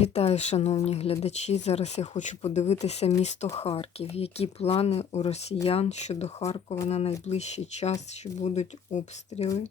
Вітаю, шановні глядачі. Зараз я хочу подивитися місто Харків. Які плани у росіян щодо Харкова на найближчий час, чи будуть обстріли?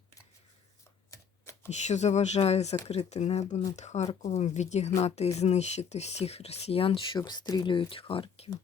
І що заважає закрити небо над Харковом, відігнати і знищити всіх росіян, що обстрілюють Харків?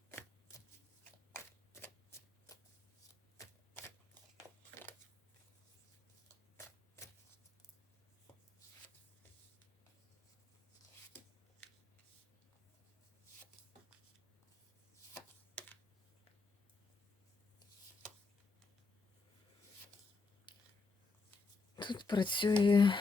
Тут працює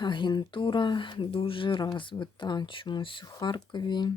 агентура дуже розвита чомусь у Харкові.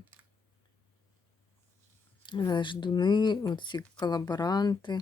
Ждуни, оці колаборанти,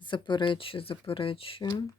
заперечую, заперечую.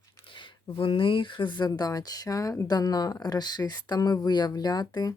В них задача дана расистами виявляти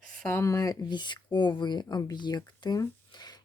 саме військові об'єкти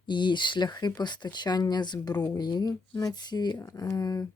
і шляхи постачання зброї на ці е,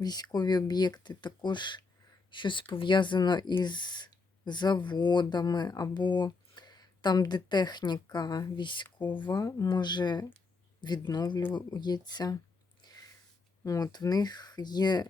військові об'єкти також щось пов'язано із заводами, або там, де техніка військова, може відновлюється. От, В них є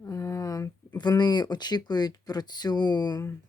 е, вони очікують про цю,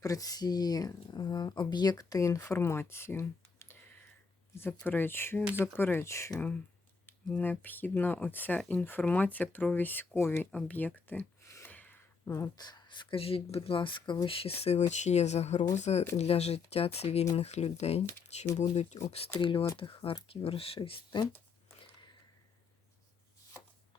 про ці е, об'єкти інформацію. Заперечую, заперечую необхідна оця інформація про військові об'єкти. От. Скажіть, будь ласка, вищі сили, чи є загроза для життя цивільних людей? Чи будуть обстрілювати Харків расисти?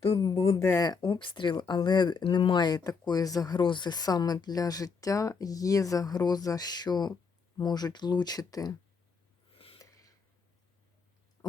Тут буде обстріл, але немає такої загрози саме для життя. Є загроза, що можуть влучити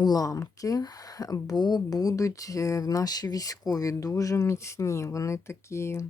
уламки, бо будуть е, наші військові дуже міцні. Вони такі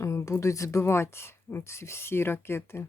будуть збивати ці всі ракети,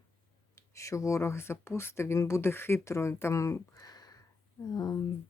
що ворог запустив. Він буде хитро там ем,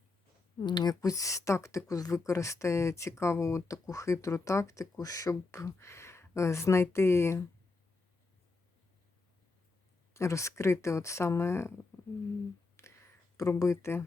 якусь тактику використає цікаву от таку хитру тактику, щоб е, знайти. Розкрити от саме пробити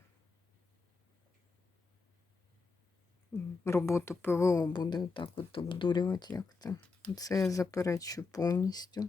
роботу ПВО буде так от обдурювати як-то. Це я заперечую повністю.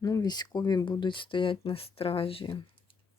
Ну, військові будуть стояти на стражі,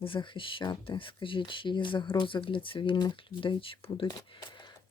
захищати. Скажіть, чи є загроза для цивільних людей, чи будуть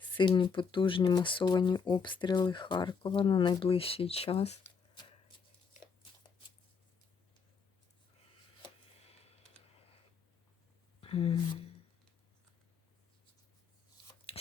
сильні, потужні масовані обстріли Харкова на найближчий час?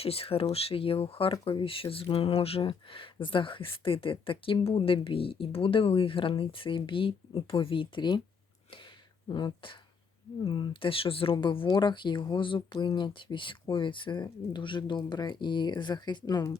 Щось хороше є у Харкові, що зможе захистити. Такий буде бій, і буде виграний цей бій у повітрі. От. Те, що зробив ворог, його зупинять. Військові це дуже добре. І захист... ну,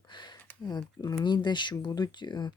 е, мені йде, що будуть, е,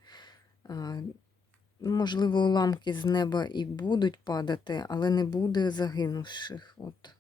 можливо, уламки з неба і будуть падати, але не буде загинувших. От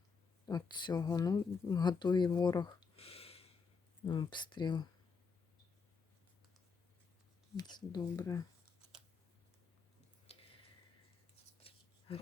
от цього. Ну, готує ворог обстріл. Це добре.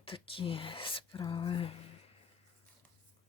Такі справи.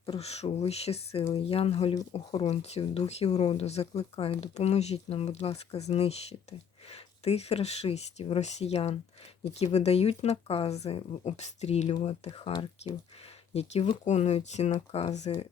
Прошу вищі сили, янголів, охоронців, духів роду, закликаю, допоможіть нам, будь ласка, знищити тих расистів, росіян, які видають накази обстрілювати Харків, які виконують ці накази,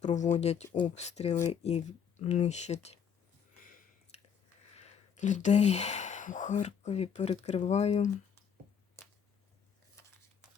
проводять обстріли і нищать людей у Харкові перекриваю.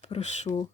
Прошу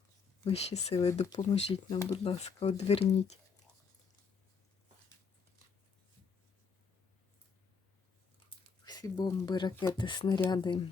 вищі сили, допоможіть нам, будь ласка, одверніть. Всі бомби, ракети, снаряди,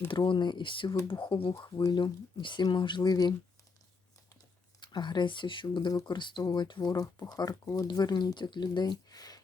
дрони і всю вибухову хвилю, всі можливі агресію, що буде використовувати ворог по Харкову. Одверніть від людей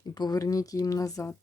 і поверніть їм назад,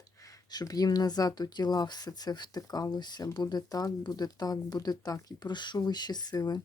щоб їм назад у тіла все це втикалося. Буде так, буде так, буде так. І прошу вищі сили.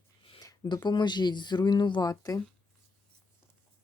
Допоможіть зруйнувати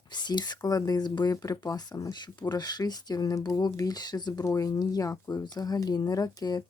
всі склади з боєприпасами, щоб у расистів не було більше зброї, ніякої взагалі, ні ракет,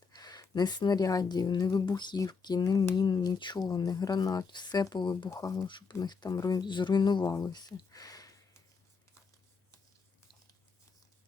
ні снарядів, ні вибухівки, ні мін, нічого, ні гранат. Все повибухало, щоб у них там зруйнувалося.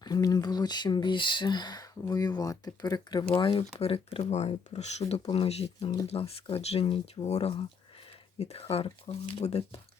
Мені було чим більше воювати. Перекриваю, перекриваю. Прошу, допоможіть нам, будь ласка, отженіть ворога від Харкова. Буде так.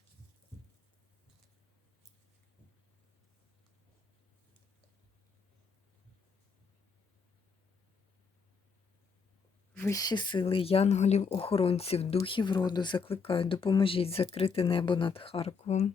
Вищі сили, янголів, охоронців, духів роду закликаю, допоможіть закрити небо над Харковом.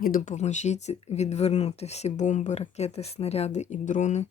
І допоможіть відвернути всі бомби, ракети, снаряди і дрони,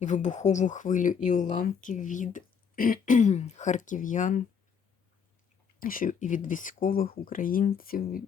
і вибухову хвилю, і уламки від харків'ян, і від військових українців,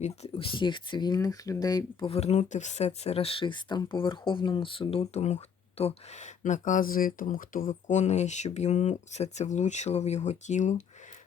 від, усіх цивільних людей, повернути все це рашистам по Верховному суду, тому хто наказує тому, хто виконує, щоб йому все це влучило в його тіло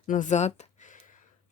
назад.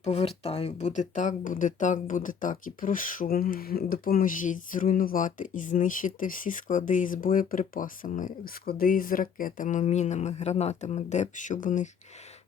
Повертаю, буде так, буде так, буде так. І прошу, допоможіть зруйнувати і знищити всі склади із боєприпасами, склади із ракетами, мінами, гранатами, де б щоб у них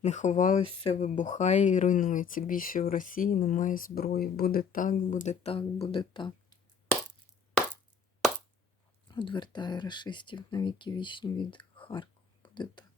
не ховалося, вибухає і руйнується. Більше в Росії немає зброї. Буде так, буде так, буде так. Одвертаю расистів на віки вічні від Харкова. Буде так.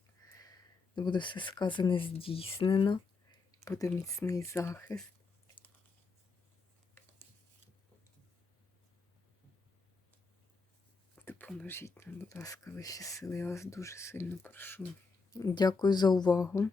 Буде все сказане здійснено. Буде міцний захист. Допоможіть нам, будь ласка, вищі сили. Я вас дуже сильно прошу. Дякую за увагу.